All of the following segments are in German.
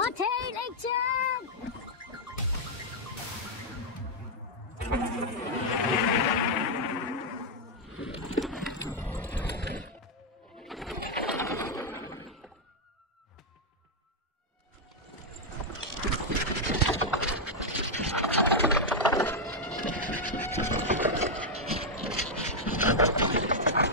Dante Lake Chan!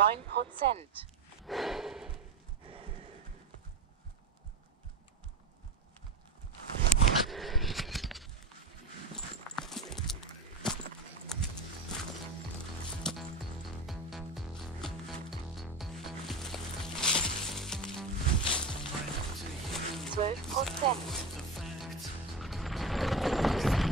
9 Prozent.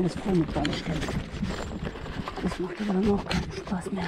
alles voll mit Baumstämmen. Das macht aber dann auch keinen Spaß mehr.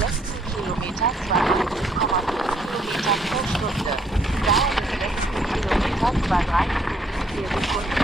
Letzten Kilometers war 1,5 Kilometer pro Stunde. Dauer des letzten Kilometers war 3 Minuten 4 Sekunden.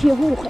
去误会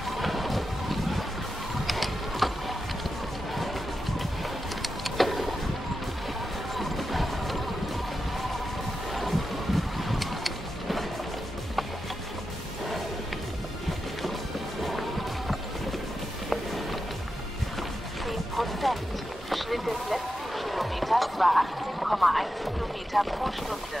Kilometer pro Stunde.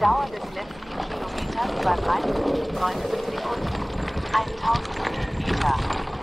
Dauer des letzten Kilometers war 3 Minuten 19 Sekunden. 1000 Meter.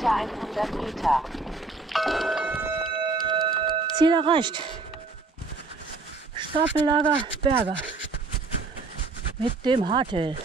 unter 100 Meter. Ziel erreicht. Stapellager Berger mit dem Hartel.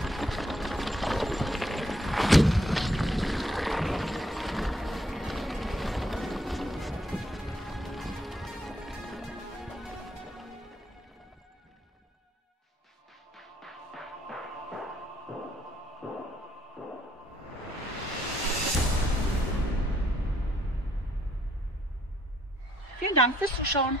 Dank fürs Zuschauen.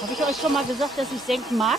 Habe ich euch schon mal gesagt, dass ich senken mag?